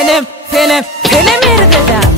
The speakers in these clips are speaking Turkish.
Benim, benim, benim yeri dedem.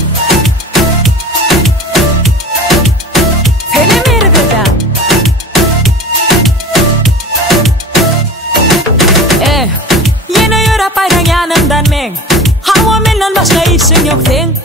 Benim yeri dedem. Eh, yine yöre payran yanımdan men. Hava başka işin yok sen.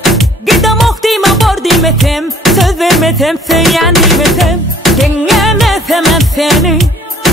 Gidem oktima bordim etem Söz vermetem, sen yandim etem Gengem efemem seni.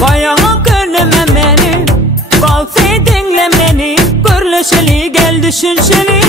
Bayağı gönlümem neşeli gel düşünşeli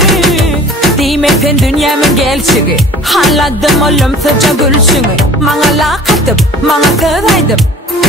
Diýmekden dünyamın gelçigi Halladym olum sıca gülşüňi Maňa la katyp, maňa söz aýdyp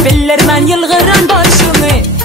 Billermän ýylgyran başyňy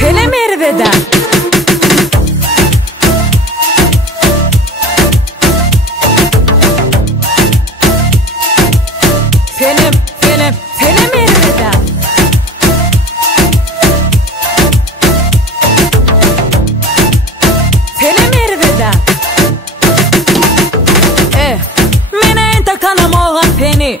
mene entak tanımagan seni.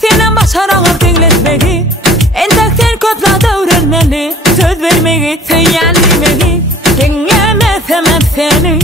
Senen başarağır dinletmeyi Entak sen köpla öğrenmeli Söz vermeyi, söyleyen bilmeyi Dinlemesem hep seni.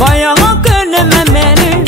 Bayana gönlüme beni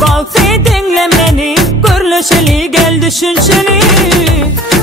Kalsı dinlemeni Görleşeli gel düşünşeli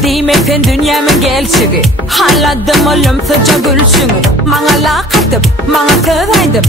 Diymesen dünyamın gelçigi Halladım oğlum sıca gülşünü Mana laqatıp, mana sövaydım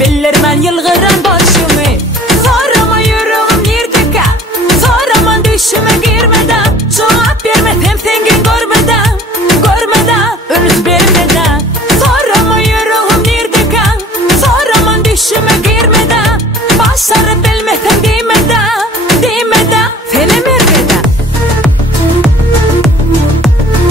Bilirmen yılgıran başını